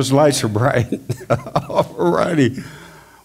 those lights are bright. All righty.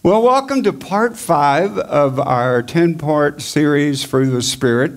Well, welcome to part five of our 10 part series, of the Spirit.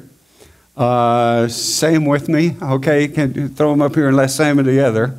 Uh, them with me, okay? Can throw them up here and let's say them together.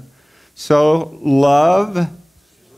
So, love,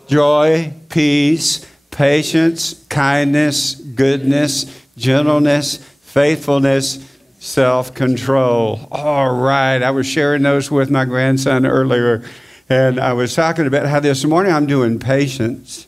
joy, peace, patience, kindness, goodness, gentleness, faithfulness, self control. All right, I was sharing those with my grandson earlier, and I was talking about how this morning I'm doing patience.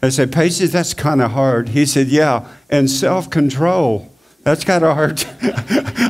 I said, Patience, that's kind of hard. He said, Yeah, and self control. That's kind of hard.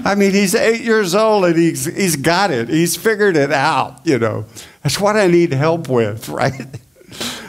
I mean, he's eight years old and he's, he's got it. He's figured it out, you know. That's what I need help with, right?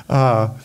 Uh,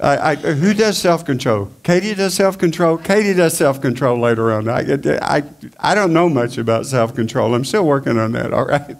I, I, who does self control? Katie does self control. Katie does self control later on. I, I, I don't know much about self control. I'm still working on that, all right?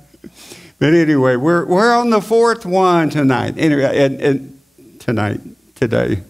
But anyway, we're, we're on the fourth one tonight. Anyway, and, and tonight, today.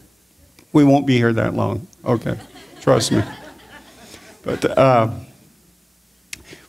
We won't be here that long. Okay, trust me. But uh,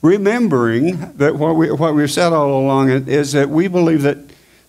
remembering that what, we, what we've said all along is that we believe that,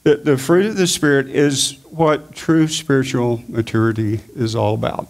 that the fruit of the Spirit is what true spiritual maturity is all about.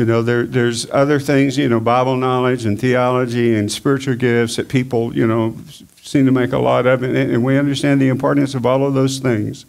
You know, there, there's other things, you know, Bible knowledge and theology and spiritual gifts that people, you know, seem to make a lot of, and, and we understand the importance of all of those things.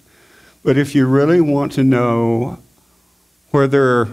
But if you really want to know whether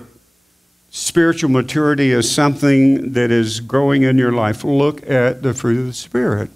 spiritual maturity is something that is growing in your life, look at the fruit of the Spirit.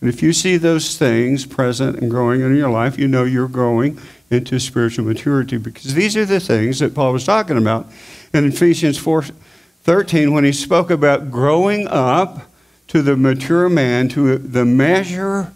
And if you see those things present and growing in your life, you know you're growing into spiritual maturity because these are the things that Paul was talking about in Ephesians 4 13 when he spoke about growing up to the mature man, to the measure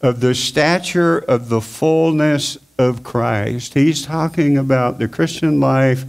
of the stature of the fullness of Christ. He's talking about the Christian life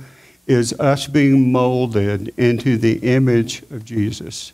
is us being molded into the image of Jesus.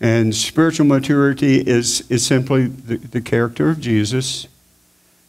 And spiritual maturity is, is simply the, the character of Jesus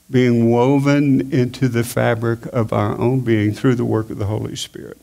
being woven into the fabric of our own being through the work of the Holy Spirit.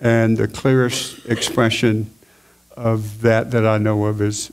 And the clearest expression of that that I know of is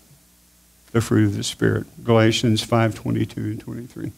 the fruit of the Spirit. Galatians 5 22 and 23.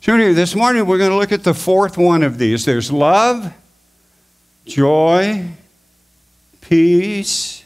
So, anyway, this morning we're going to look at the fourth one of these. There's love, joy, peace,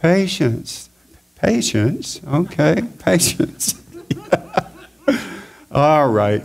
patience. Patience, okay, patience. All right,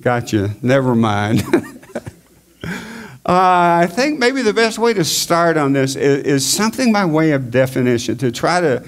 gotcha. Never mind. uh, I think maybe the best way to start on this is, is something by way of definition to try to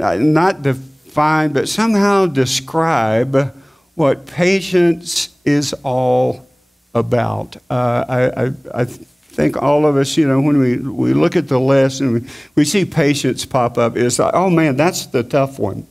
uh, not define, but somehow describe what patience is all about. Uh, I, I, I, think all of us, you know, when we, we look at the list and we, we see patience pop up, it's like, oh man, that's the tough one.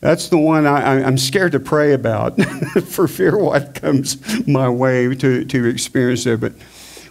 That's the one I, am scared to pray about for fear what comes my way to, to experience it. But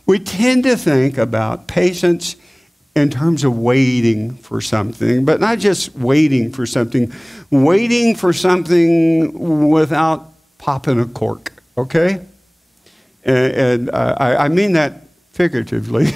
we tend to think about patience in terms of waiting for something, but not just waiting for something, waiting for something without popping a cork, okay? And, and I, I mean that figuratively.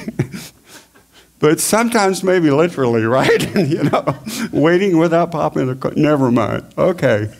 but sometimes maybe literally, right? you know, waiting without popping a cork. never mind. Okay.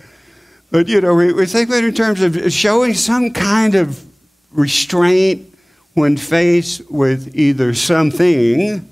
But you know, we, we think of it in terms of showing some kind of restraint when faced with either something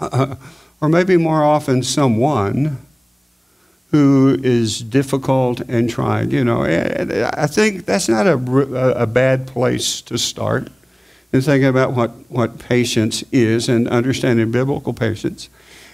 uh, or maybe more often someone who is difficult and tried. You know, I think that's not a, a bad place to start in thinking about what, what patience is and understanding biblical patience.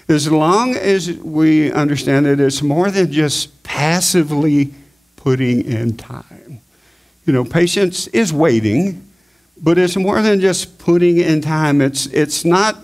As long as we understand that it's more than just passively putting in time. You know, patience is waiting, but it's more than just putting in time. It's, it's not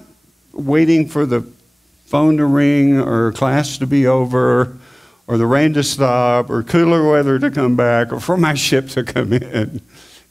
waiting for the phone to ring or class to be over or the rain to stop, or cooler weather to come back, or for my ship to come in.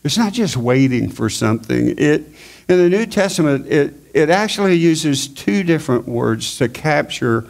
It's not just waiting for something. It, in the New Testament, it, it actually uses two different words to capture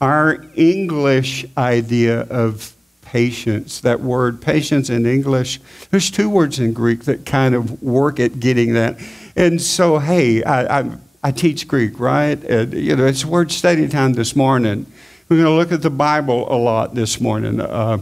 our English idea of patience. That word patience in English, there's two words in Greek that kind of work at getting that. And so, hey, I, I, I teach Greek, right? And, you know, it's word study time this morning. We're going to look at the Bible a lot this morning. Uh,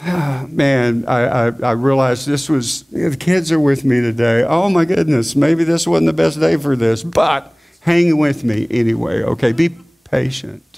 man, I, I, I, realized this was, the kids are with me today. Oh my goodness, maybe this wasn't the best day for this, but hang with me anyway, okay? Be patient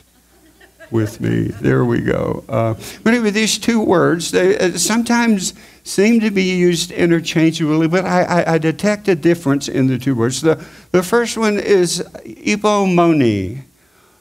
with me. There we go. Uh, but anyway, these two words, they uh, sometimes seem to be used interchangeably, but I, I, I, detect a difference in the two words. The, the first one is ipomoni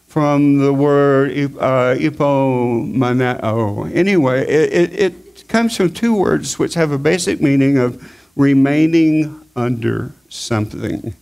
from the word uh, ipomaneo. Anyway, it, it, it, comes from two words which have a basic meaning of remaining under something.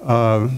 Uh,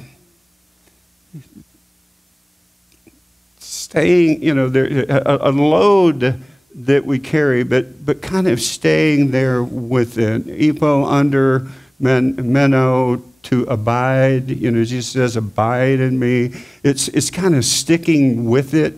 staying, you know, there, a, a, load that we carry, but, but kind of staying there with it. Ipo under, men, meno to abide. You know, Jesus says, abide in me. It's, it's kind of sticking with it.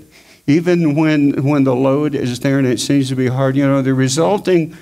Even when, when the load is there and it seems to be hard, you know, the resulting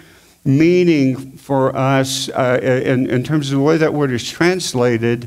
meaning for us uh, in, in terms of the way that word is translated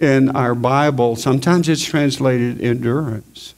in our Bible, sometimes it's translated endurance,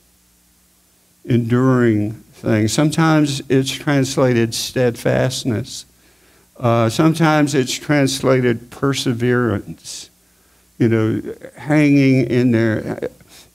enduring thing. Sometimes it's translated steadfastness. Uh, sometimes it's translated perseverance, you know, hanging in there.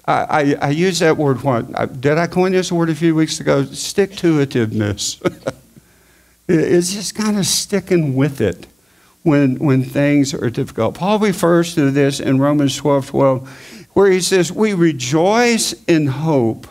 I, I, I use that word, what? Did I coin this word a few weeks ago? Stick to itiveness. it's just kind of sticking with it when, when things are difficult. Paul refers to this in Romans 12 12, where he says, We rejoice in hope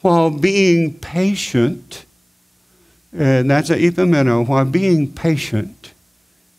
while being patient and that's a ipomeno, while being patient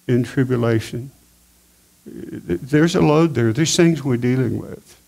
in tribulation. There's a load there. There's things we're dealing with.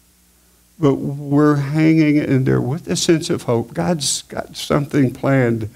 But we're hanging in there with a sense of hope. God's got something planned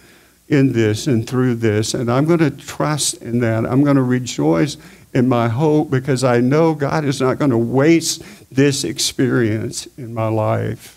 in this and through this, and I'm going to trust in that. I'm going to rejoice in my hope because I know God is not going to waste this experience in my life.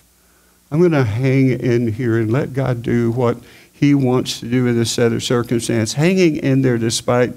I'm going to hang in here and let God do what he wants to do in this set of circumstance, hanging in there despite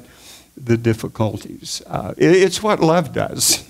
the difficulties. Uh, it, it's what love does.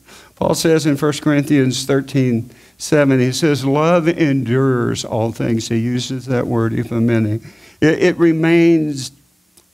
Paul says in 1 Corinthians 13, 7, he says, Love endures all things. He uses that word, ipomene. It, it remains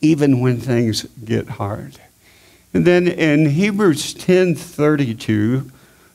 even when things get hard. And then in Hebrews 10:32,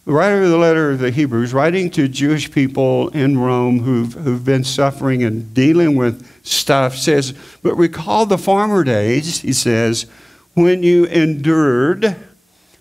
the writer of the letter of the Hebrews, writing to Jewish people in Rome who've, who've been suffering and dealing with stuff, says, But recall the former days, he says, when you endured,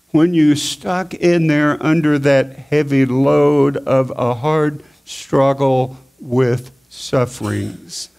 when you stuck in there under that heavy load of a hard struggle with sufferings,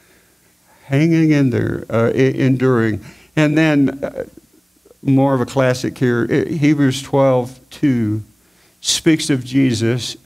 hanging in there, uh, enduring. And then, uh, more of a classic here, Hebrews 12 2 speaks of Jesus,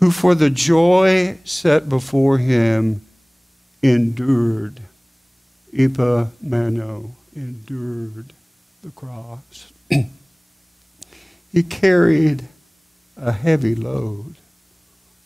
who for the joy set before him endured, ipomeno, endured the cross. he carried a heavy load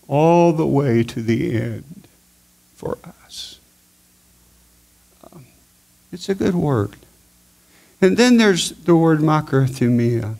all the way to the end for us. Um, it's a good word. And then there's the word makrothumia.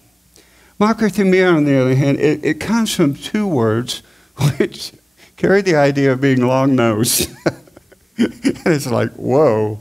Makrothumia, on the other hand, it, it comes from two words which carry the idea of being long nosed. and it's like, whoa,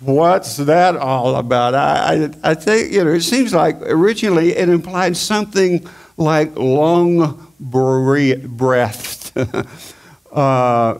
what's that all about? I, I, I, think, you know, it seems like originally it implied something like long breath. uh,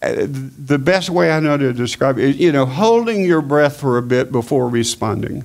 the best way I know to describe it is, you know, holding your breath for a bit before responding.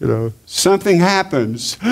You know, something happens.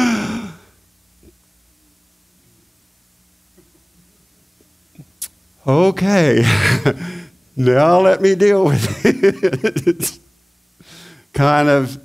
okay, now let me deal with it. kind of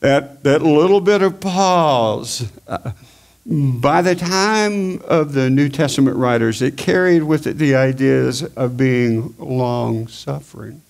that, that little bit of pause. Uh, by the time of the New Testament writers, it carried with it the ideas of being long suffering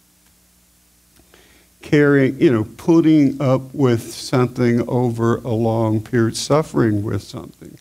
carrying, you know, putting up with something over a long period, suffering with something.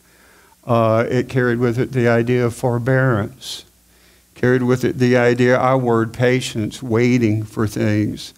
Uh, it carried with it the idea of forbearance, carried with it the idea, our word, patience, waiting for things,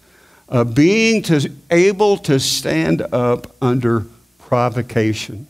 uh, being to, able to stand up under provocation.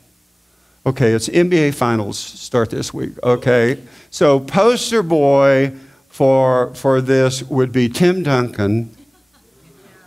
Okay, it's NBA Finals start this week. Okay, so poster boy for, for this would be Tim Duncan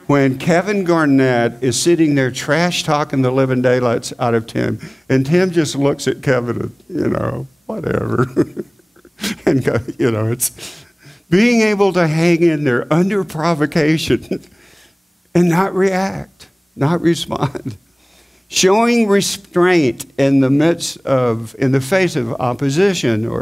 when Kevin Garnett is sitting there trash talking the living daylights out of Tim, and Tim just looks at Kevin and, you know, whatever. and go, you know, it's being able to hang in there under provocation and not react, not respond. Showing restraint in the midst of, in the face of opposition or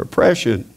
oppression.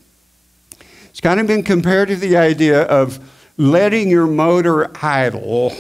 It's kind of been compared to the idea of letting your motor idle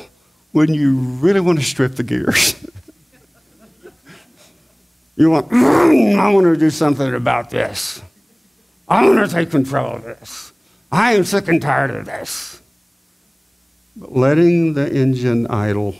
when you really want to strip the gears. you want, mm, I want to do something about this. I want to take control of this. I am sick and tired of this. But letting the engine idle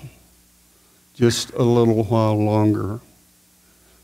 just a little while longer,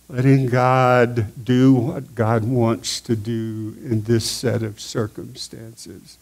letting God do what God wants to do in this set of circumstances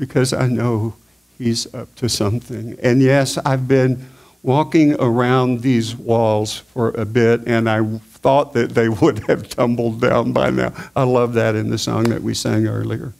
because I know He's up to something. And yes, I've been walking around these walls for a bit, and I thought that they would have tumbled down by now. I love that in the song that we sang earlier.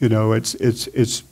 You know, it's, it's, it's,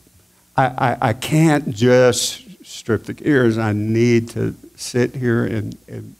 I, I, I can't just strip the gears. I need to sit here and, and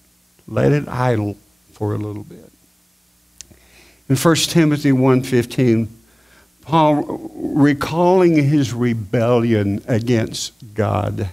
let it idle for a little bit. In 1 Timothy 1.15, Paul recalling his rebellion against God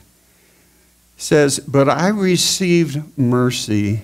says, But I received mercy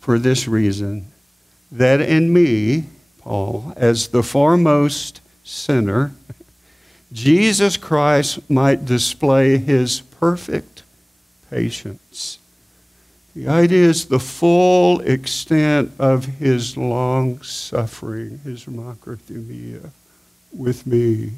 for this reason, that in me, Paul, as the foremost sinner, Jesus Christ might display his perfect patience. The idea is the full extent of his long suffering, his makrothumia with me.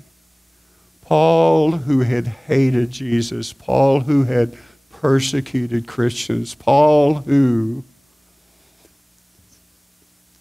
Paul, who had hated Jesus, Paul, who had persecuted Christians, Paul, who,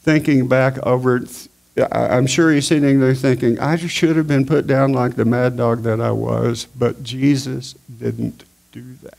thinking back over it, I'm sure he's sitting there thinking, I should have been put down like the mad dog that I was, but Jesus didn't do that.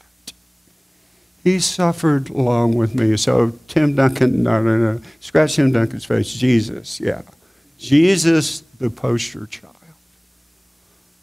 He suffered along with me. So Tim Duncan, no, no, no, scratch Tim Duncan's face. Jesus, yeah. Jesus, the poster child,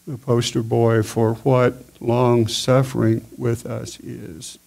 the poster boy for what long suffering with us is.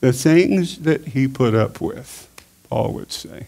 The things that he put up with, Paul would say.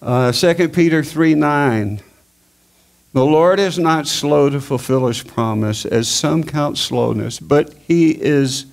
Uh, 2 Peter 3 9. The Lord is not slow to fulfill his promise, as some count slowness, but he is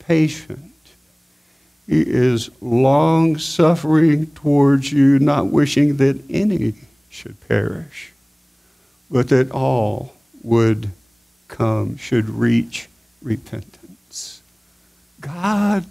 patient he is long suffering towards you, not wishing that any should perish, but that all would come, should reach repentance. God,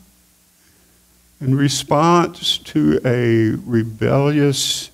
in response to a rebellious,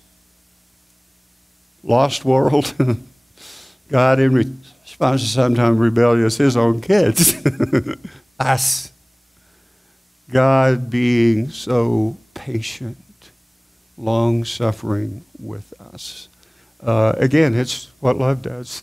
lost world, God, in response to sometimes rebellious, his own kids, us God being so patient, long suffering with us. Uh, again, it's what love does.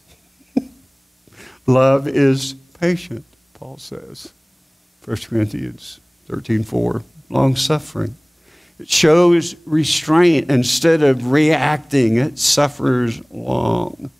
love is patient, Paul says. 1 Corinthians 13 4. Long suffering. It shows restraint instead of reacting, it suffers long.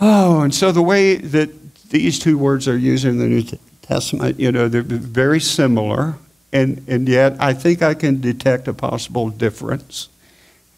Oh, and so the way that these two words are used in the New Testament, you know, they're very similar, and, and yet I think I can detect a possible difference.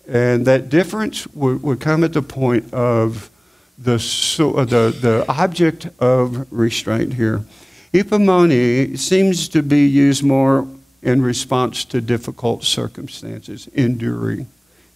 And that difference would, would come at the point of the, so, uh, the, the object of restraint here. Epimony seems to be used more in response to difficult circumstances, enduring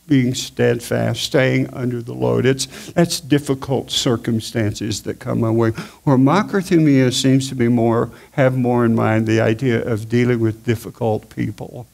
being steadfast, staying under the load. It's, that's difficult circumstances that come my way. Where makrothumia seems to be more, have more in mind the idea of dealing with difficult people.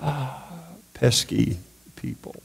Pesky people.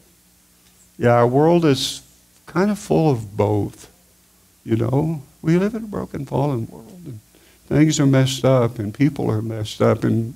Yeah, our world is kind of full of both. You know, we live in a broken, fallen world. And things are messed up, and people are messed up, and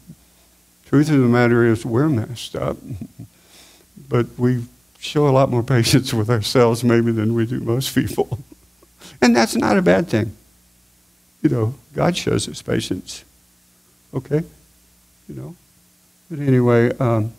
truth of the matter is we're messed up. but we show a lot more patience with ourselves maybe than we do most people. and that's not a bad thing. You know, God shows us patience. Okay? You know? But anyway, um,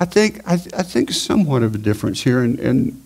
I think, I, I think somewhat of a difference here, and, and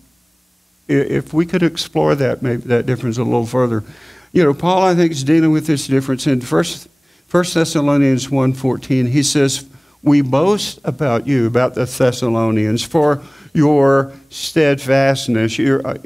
if we could explore that, maybe that difference a little further. You know, Paul, I think, is dealing with this difference in First, First Thessalonians 1.14. He says, we boast about you, about the Thessalonians, for your steadfastness, your uh,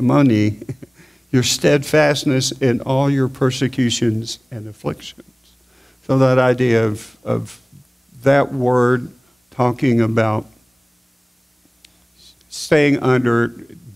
money, your steadfastness in all your persecutions and afflictions. So that idea of, of that word talking about staying under,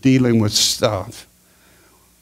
dealing with stuff.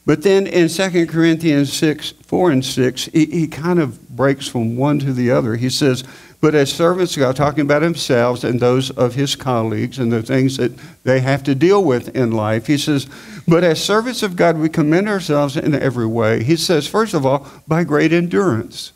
But then in 2 Corinthians 6, 4 and 6, he, he kind of breaks from one to the other. He says, But as servants of God, talking about himself and those of his colleagues and the things that they have to deal with in life, he says, But as servants of God, we commend ourselves in every way. He says, first of all, by great endurance.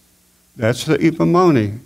That's the epimony.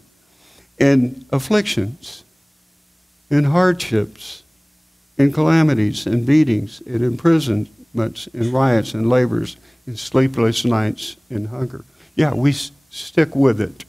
In afflictions, in hardships, in calamities, in beatings, in imprisonments, in riots, in labors, in sleepless nights, in hunger. Yeah, we stick with it.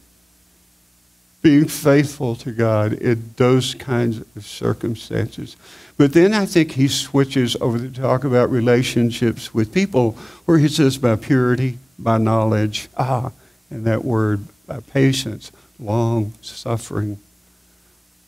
Being faithful to God in those kinds of circumstances. But then I think he switches over to talk about relationships with people, where he says by purity, by knowledge, ah, and that word, by patience, long suffering,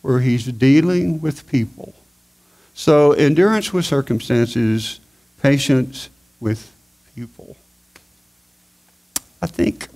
where he's dealing with people so endurance with circumstances, patience with people. I think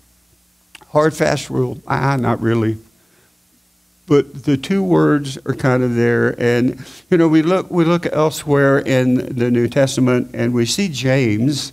hard, fast rule, ah, not really. But the two words are kind of there. And, you know, we look, we look elsewhere in the New Testament and we see James.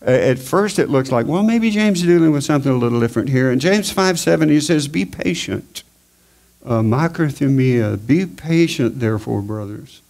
at first, it looks like, well, maybe James is dealing with something a little different here. In James 5 7, he says, Be patient. Uh, be patient, therefore, brothers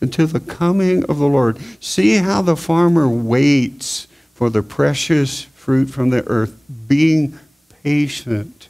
until the coming of the Lord. See how the farmer waits for the precious fruit from the earth, being patient,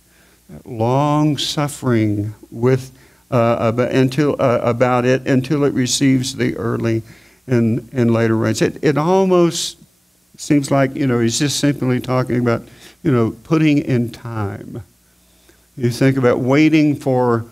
long suffering with uh, until uh, about it until it receives the early and, and later rains. It, it almost seems like you know he's just simply talking about you know putting in time. You think about waiting for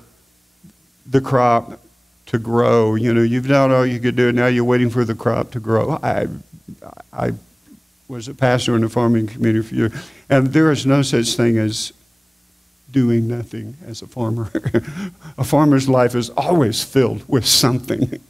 the crop to grow. You know, you've done all you could do, now you're waiting for the crop to grow. I, I was a pastor in a farming community for years, and there is no such thing as doing nothing as a farmer. a farmer's life is always filled with something.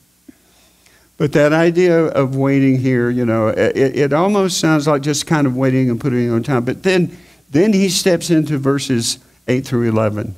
But that idea of waiting here, you know, it, it, almost sounds like just kind of waiting and putting on time. But then, then he steps into verses 8 through 11.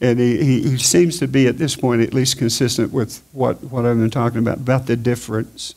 And he, he, he, seems to be, at this point, at least consistent with what, what I've been talking about, about the difference.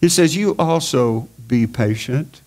He says, You also be patient.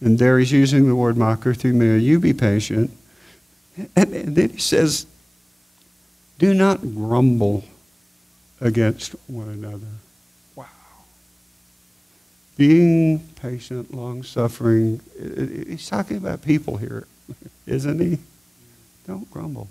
And there he's using the word makrothumia, You be patient. And, and then he says, Do not grumble against one another. Wow. Being patient, long suffering. He's talking about people here, isn't he? Don't grumble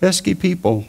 pesky people,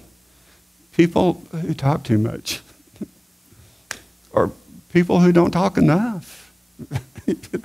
people who talk too much, or people who don't talk enough. you know?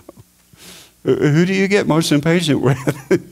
Who do you get most impatient with?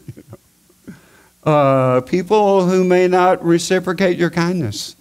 uh, people who may not reciprocate your kindness.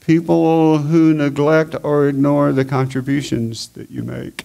People who neglect or ignore the contributions that you make.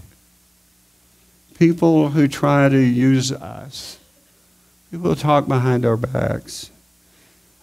People who try to use us. People who talk behind our backs.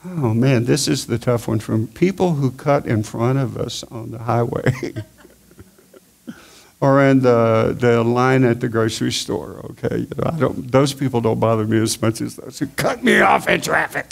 Oh man, this is the tough one from people who cut in front of us on the highway or in the, the line at the grocery store. Okay, you know, I don't, those people don't bother me as much as those who cut me off in traffic.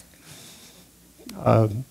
Um,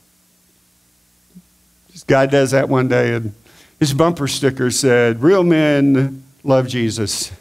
this guy does that one day, and his bumper sticker said, Real men love Jesus.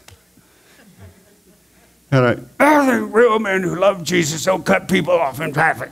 And I, I think real men who love Jesus don't cut people off in traffic.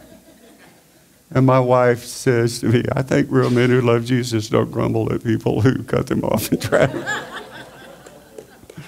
And my wife says to me, I think real men who love Jesus don't grumble at people who cut them off in traffic.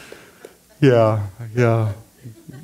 yeah, yeah.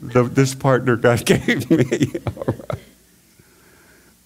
The, this partner God gave me.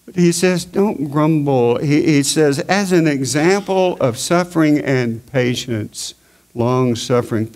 But He says, don't grumble. He, he says, as an example of suffering and patience, long suffering,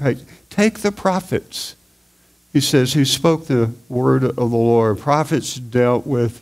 take the prophets. He says, who spoke the word of the Lord. Prophets dealt with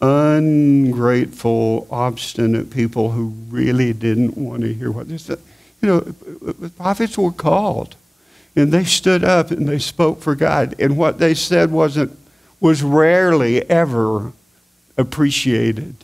ungrateful, obstinate people who really didn't want to hear what they said. You know, the prophets were called, and they stood up and they spoke for God, and what they said wasn't was rarely ever appreciated.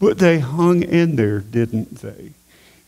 But they hung in there, didn't they?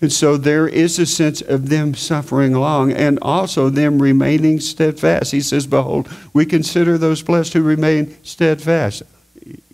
And so there is a sense of them suffering along and also them remaining steadfast. He says, Behold, we consider those blessed who remain steadfast.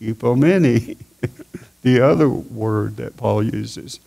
Epomene, the other word that Paul uses.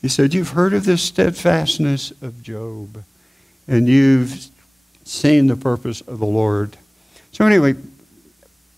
He said, You've heard of the steadfastness of Job, and you've seen the purpose of the Lord. So, anyway,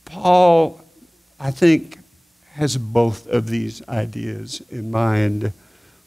Paul, I think, has both of these ideas in mind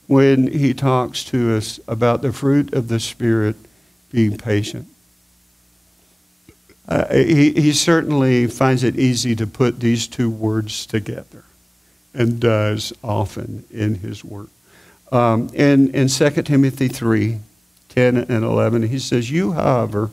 when he talks to us about the fruit of the Spirit being patient. Uh, he, he certainly finds it easy to put these two words together and does often in his work. Um, in, in 2 Timothy 3 10 and 11, he says, You, however,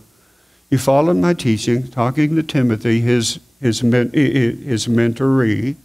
you followed my teaching, talking to Timothy, his, his, his mentoree,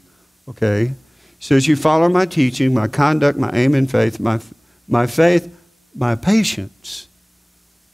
okay? He says, You follow my teaching, my conduct, my aim in faith, my, my faith, my patience,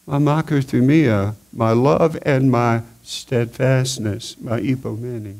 my macrothumia, uh, my love, and my steadfastness, my epomene.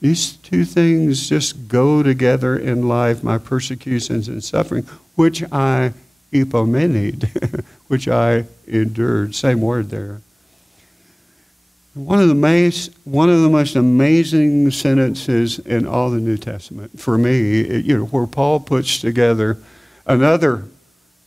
These two things just go together in life, my persecutions and suffering, which I epomenied, which I endured. Same word there. One of the most, one of the most amazing sentences in all the New Testament for me, you know, where Paul puts together another,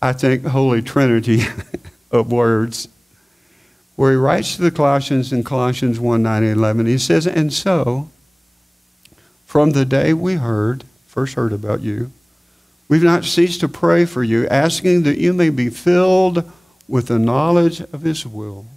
I think, holy trinity of words, where he writes to the Colossians in Colossians 1 9 and 11, he says, And so, from the day we heard, first heard about you, we've not ceased to pray for you, asking that you may be filled with the knowledge of his will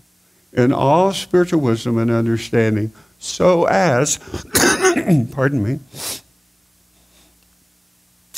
in all spiritual wisdom and understanding, so as, pardon me,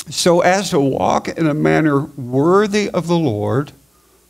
so as to walk in a manner worthy of the Lord,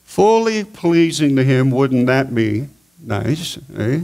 fully pleasing to Him. Wouldn't that be nice? Eh?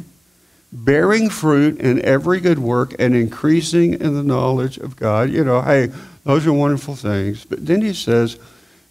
Bearing fruit in every good work and increasing in the knowledge of God. You know, hey, those are wonderful things. But then He says,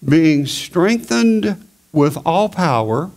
being strengthened with all power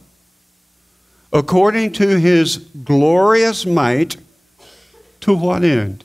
according to his glorious might, to what end?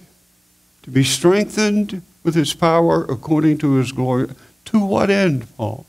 To be strengthened with his power according to his glory. To what end, Paul?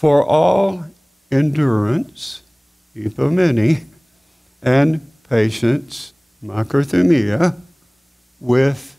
For all endurance, epomene, and patience, macrothumia, with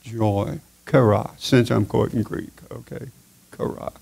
joy. Kara, since I'm quoting Greek, okay? Kara.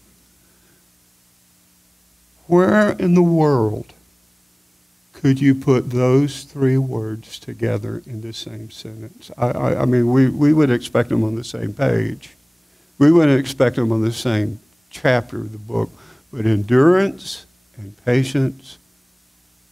Where in the world could you put those three words together in the same sentence? I, I, I, mean, we, we would expect them on the same page. We wouldn't expect them on the same chapter of the book. But endurance and patience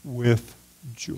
with joy.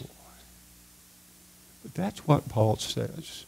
But that's what Paul says.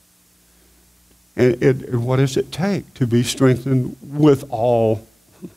And, it, and what does it take to be strengthened with all?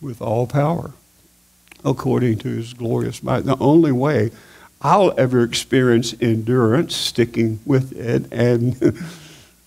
with all power according to his glorious might. The only way I'll ever experience endurance, sticking with it, and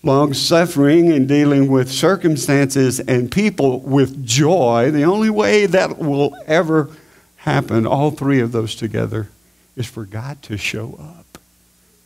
long suffering and dealing with circumstances and people with joy, the only way that will ever happen, all three of those together, is for God to show up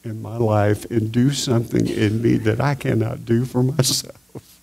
in my life and do something in me that I cannot do for myself.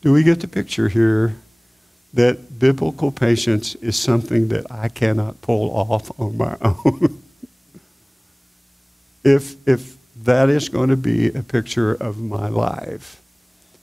Do we get the picture here? that biblical patience is something that I cannot pull off on my own. if, if that is going to be a picture of my life,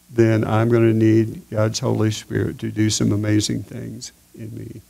then I'm going to need God's Holy Spirit to do some amazing things in me.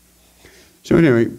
So, anyway,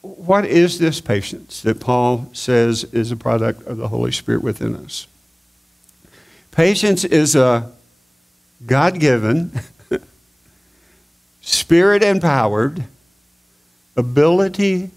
what is this patience that Paul says is a product of the Holy Spirit within us? Patience is a God given spirit empowered ability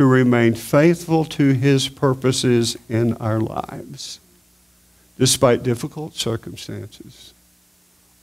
to remain faithful to His purposes in our lives, despite difficult circumstances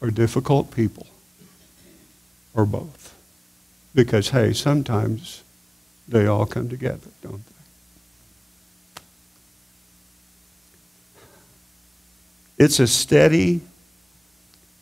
or difficult people or both. Because, hey, sometimes they all come together, don't they? It's a steady,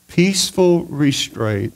peaceful restraint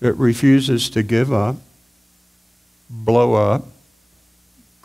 that refuses to give up, blow up,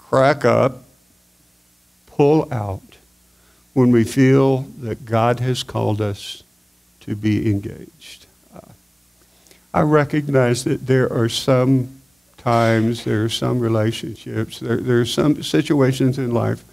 crack up, pull out when we feel that God has called us to be engaged. Uh, I recognize that there are some times, there are some relationships, there, there are some situations in life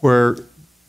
where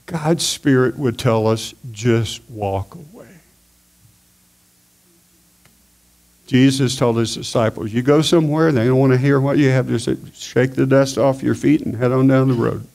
God's Spirit would tell us just walk away. Jesus told his disciples, You go somewhere, they don't want to hear what you have to say. Shake the dust off your feet and head on down the road.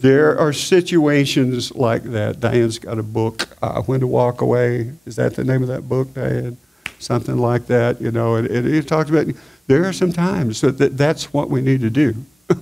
There are situations like that. Diane's got a book, uh, When to Walk Away. Is that the name of that book, Diane? Something like that, you know. And, and it talks about there are some times that, that that's what we need to do.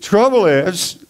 Trouble is,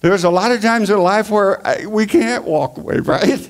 there's a lot of times in life where I, we can't walk away, right?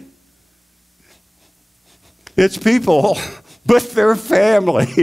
It's people but they're family.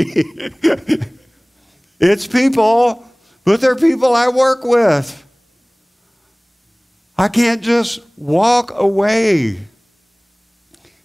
it's people, but they're people I work with. I can't just walk away.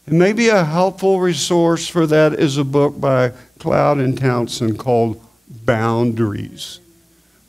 And maybe a helpful resource for that is a book by Cloud and Townsend called Boundaries.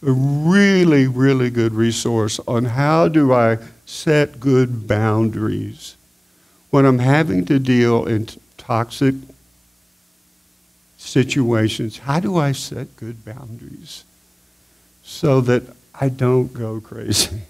A really, really good resource on how do I set good boundaries when I'm having to deal in toxic situations, how do I set good boundaries so that I don't go crazy?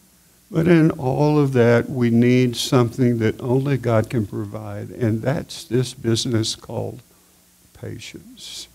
but in all of that, we need something that only God can provide, and that's this business called patience.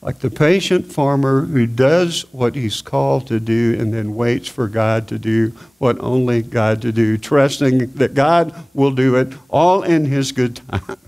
Like the patient farmer who does what he's called to do and then waits for God to do what only God to do, trusting that God will do it all in his good time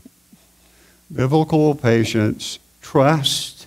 biblical patience, trust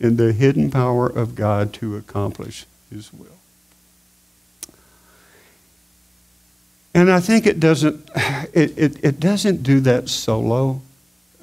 in the hidden power of God to accomplish his will. And I think it doesn't, it, it, it doesn't do that solo.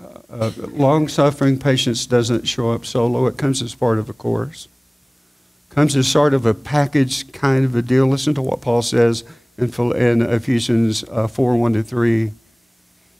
Uh, uh, Long suffering patience doesn't show up solo, it comes as part of a course. Comes as sort of a package kind of a deal. Listen to what Paul says in, in Ephesians uh, 4 1 to 3.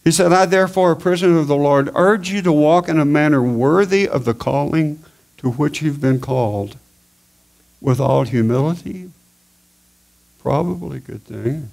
He said, I therefore, a prisoner of the Lord, urge you to walk in a manner worthy of the calling to which you've been called, with all humility, probably a good thing,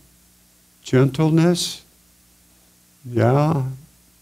gentleness, yeah,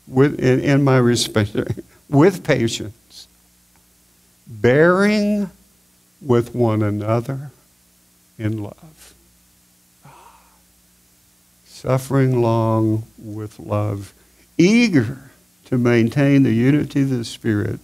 with, in, in my respect, with patience, bearing with one another in love suffering long with love, eager to maintain the unity of the Spirit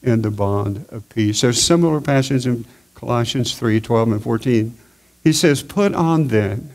and the bond of peace. There's similar passages in Colossians 3 12 and 14. He says, Put on then,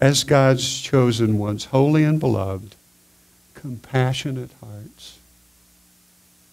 as God's chosen ones, holy and beloved, compassionate hearts,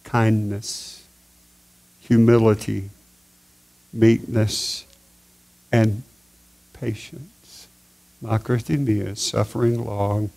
kindness, humility, meekness, and patience macrothymia, suffering long,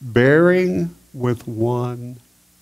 bearing with one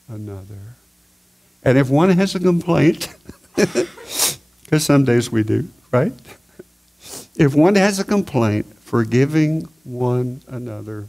another. And if one has a complaint, because some days we do, right? If one has a complaint, forgiving one another,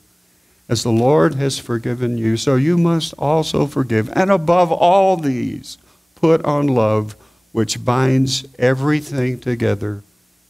as the Lord has forgiven you, so you must also forgive. And above all these, put on love, which binds everything together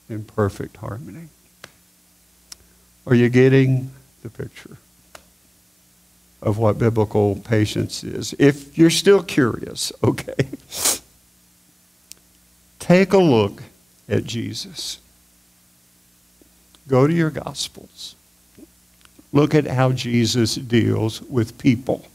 in perfect harmony. Are you getting the picture of what biblical patience is? If you're still curious, okay, take a look at Jesus. Go to your Gospels. Look at how Jesus deals with people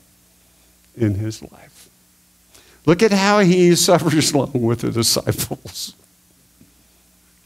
in his life. Look at how he suffers along with the disciples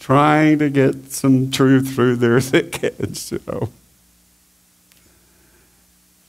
trying to get some truth through their thick heads, you know.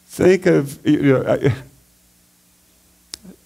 Think of, you know, I,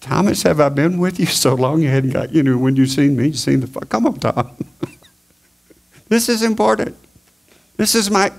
Thomas, have I been with you so long you hadn't got, you know, when you've seen me, you've seen the, come on, Tom. this is important. This is my,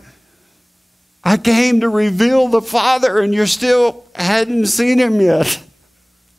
I came to reveal the Father and you still hadn't seen him yet.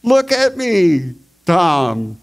Look at me, Tom.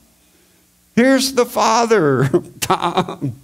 Here's the Father, Tom.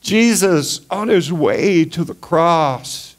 Jesus on his way to the cross,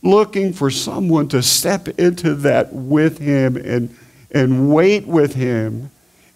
looking for someone to step into that with him and, and wait with him.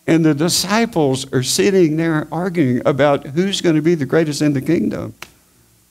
And the disciples are sitting there arguing about who's going to be the greatest in the kingdom.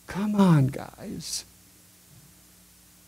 Come on, guys.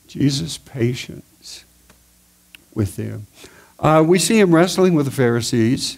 Jesus' patience with them. Uh, we see him wrestling with the Pharisees.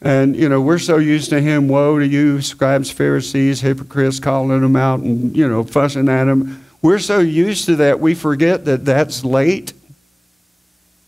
And, you know, we're so used to him, woe to you, scribes, Pharisees, hypocrites, calling them out and, you know, fussing at them. We're so used to that, we forget that that's late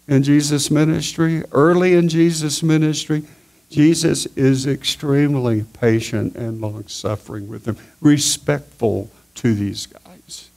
in Jesus' ministry, early in Jesus' ministry. Jesus is extremely patient and long suffering with them, respectful to these guys.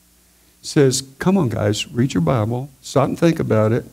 Says, Come on, guys, read your Bible, stop and think about it.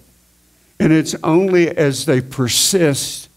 And it's only as they persist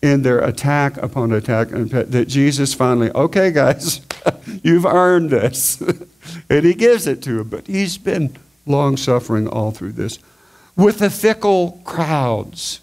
in their attack upon attack that Jesus finally, okay, guys, you've earned this. and he gives it to them. But he's been long suffering all through this. With the fickle crowds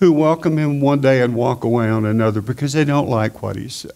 who welcome him one day and walk away on another because they don't like what he said.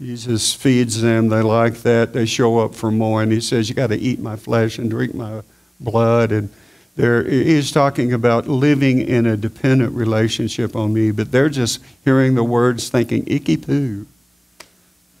Jesus feeds them. They like that. They show up for more. And he says, You got to eat my flesh and drink my blood. And there, he's talking about living in a dependent relationship on me, but they're just hearing the words thinking, Icky poo.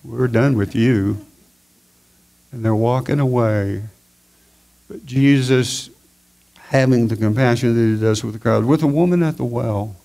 We're done with you. And they're walking away. But Jesus having the compassion that he does with the crowd. With a woman at the well,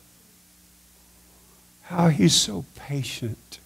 how he's so patient.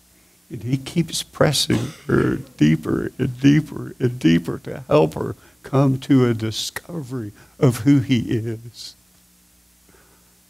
And he keeps pressing her deeper and deeper and deeper to help her come to a discovery of who he is.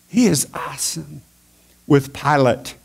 He is awesome. With Pilate,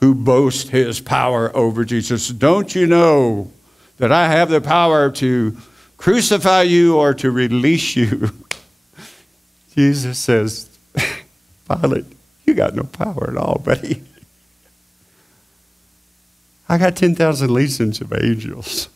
who boasts his power over Jesus. Don't you know that I have the power to crucify you or to release you? Jesus says, Pilate, you got no power at all, buddy. I got 10,000 legions of angels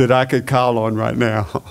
that I could call on right now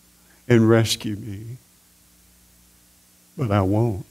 and rescue me. But I won't.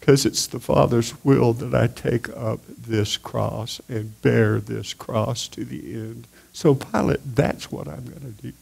Because it's the Father's will that I take up this cross and bear this cross to the end. So, Pilate, that's what I'm going to do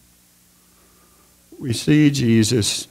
we see Jesus.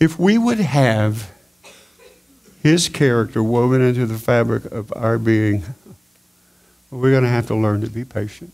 If we would have his character woven into the fabric of our being, we're going to have to learn to be patient.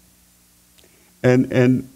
And, and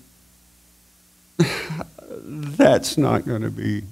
that's not going to be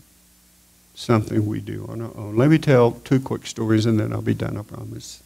something we do on our own. Let me tell two quick stories and then I'll be done, I promise.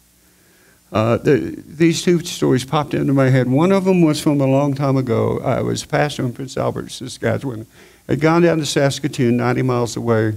Uh, the, these two stories popped into my head. One of them was from a long time ago. I was pastor in Prince Albert, Saskatchewan. I'd gone down to Saskatoon, 90 miles away,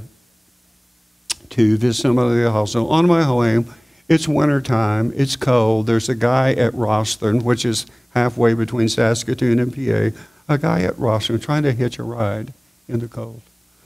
to visit somebody else. So on my way, it's wintertime. It's cold. There's a guy at Rosthern, which is halfway between Saskatoon and PA. A guy at Rosthern trying to hitch a ride in the cold.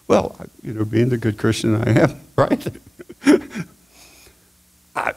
Well, you know, being the good Christian I am, right? I,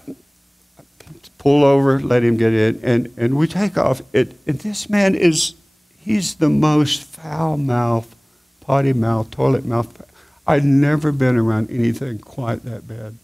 pull over, let him get in, and, and we take off. It, and this man is, he's the most foul mouth, potty mouth, toilet mouth. I'd never been around anything quite that bad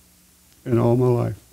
in all my life.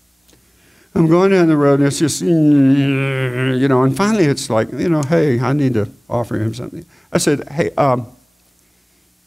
I'm going down the road and it's just, you know, and finally it's like, you know, hey, I need to offer him something. I said, hey, um,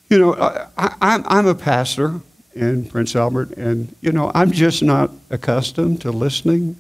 you know, I, I'm, I'm a pastor in Prince Albert, and, you know, I'm just not accustomed to listening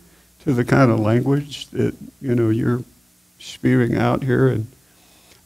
to the kind of language that you know you're spewing out here, and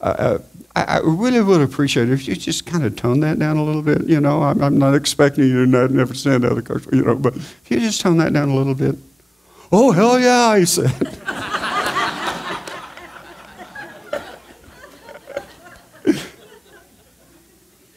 uh, uh I, I, really would appreciate it if you just kind of tone that down a little bit. You know, I'm, I'm not expecting you to not, never stand out of course, you know, but if you just tone that down a little bit. Oh hell yeah, he said.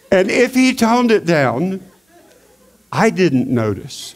and if he toned it down, I didn't notice.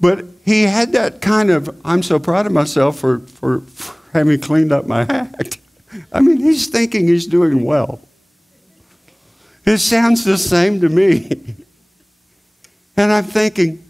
But he had that kind of, I'm so proud of myself for, for, for having cleaned up my act. I mean, he's thinking he's doing well. It sounds the same to me. And I'm thinking,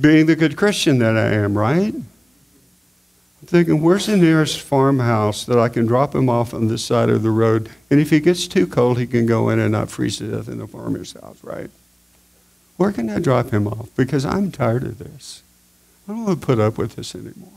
being the good Christian that I am, right? I'm thinking, where's the nearest farmhouse that I can drop him off on this side of the road? And if he gets too cold, he can go in and not freeze to death in the farmer's house, right? Where can I drop him off? Because I'm tired of this. I don't want to put up with this anymore.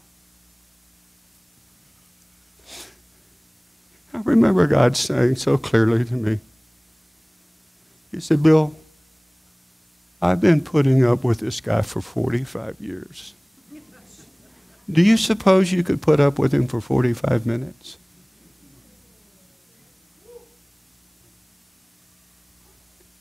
I remember God saying so clearly to me, He said, Bill, I've been putting up with this guy for 45 years. Do you suppose you could put up with him for 45 minutes?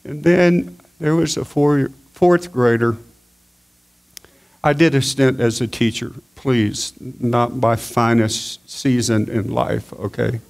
And then there was a four, fourth grader. I did a stint as a teacher, please, not my finest season in life, okay?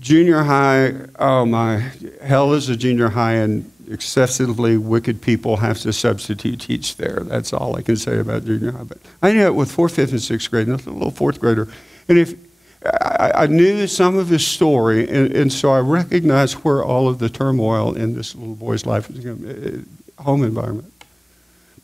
Junior high, oh my, hell is a junior high, and excessively wicked people have to substitute teach there. That's all I can say about junior high. But I knew it with fourth, fifth, and sixth grade, and a little fourth grader. And if I, I knew some of his story, and, and, so I recognized where all of the turmoil in this little boy's life was going, uh, home environment.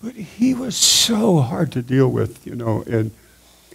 But he was so hard to deal with, you know, and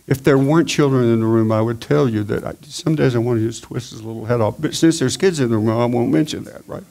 if there weren't children in the room, I would tell you that I, some days I want to just twist his little head off. But since there's kids in the room, I won't mention that, right?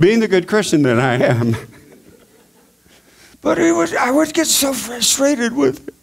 Being the good Christian that I am. but it was, I would get so frustrated with it.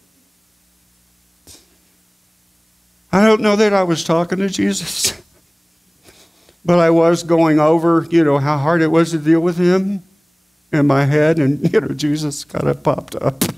I don't know that I was talking to Jesus, but I was going over, you know, how hard it was to deal with him in my head, and, you know, Jesus kind of popped up. He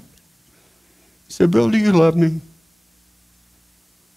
said, Bill, do you love me?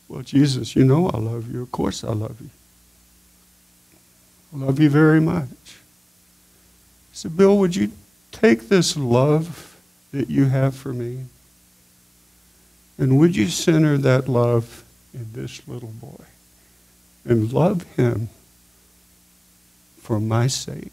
Well, Jesus, you know I love you. Of course I love you. I love you very much. Said, Bill, would you take this love that you have for me and would you center that love in this little boy and love him for my sake?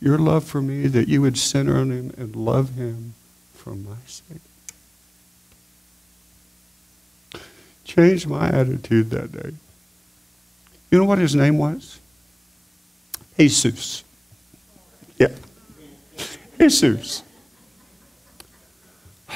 Your love for me, that you would center on him and love him for my sake. changed my attitude that day. You know what his name was? Jesus. Yeah. Jesus.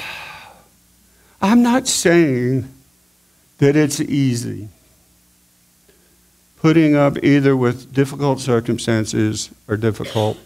I'm not saying that it's easy putting up either with difficult circumstances or difficult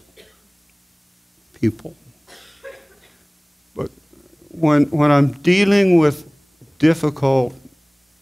people. But when, when I'm dealing with difficult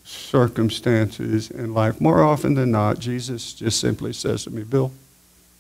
circumstances in life, more often than not, Jesus just simply says to me, Bill,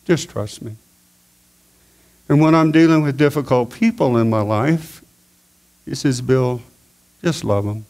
just trust me. And when I'm dealing with difficult people in my life, he says, Bill, just love them.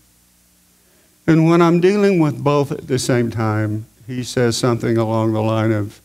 And when I'm dealing with both at the same time, he says something along the line of,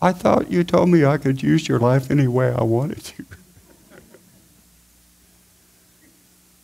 I thought you told me I could use your life any way I wanted to.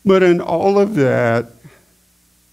but in all of that,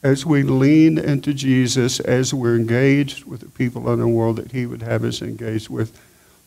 as we lean into Jesus, as we're engaged with the people in the world that He would have us engaged with,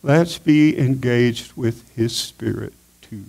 let's be engaged with His Spirit too.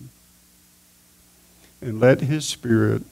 And let His Spirit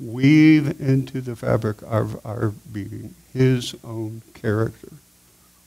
weave into the fabric of our being His own character,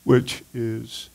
which is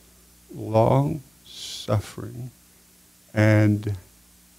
long suffering and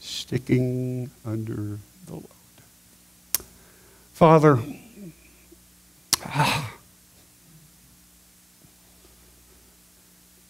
sticking under the load. Father, ah,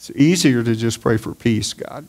it's easier to just pray for peace, God.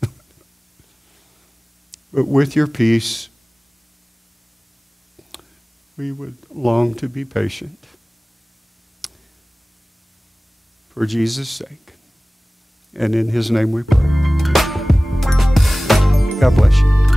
but with your peace, we would long to be patient for Jesus' sake. And in his name we pray. God bless you.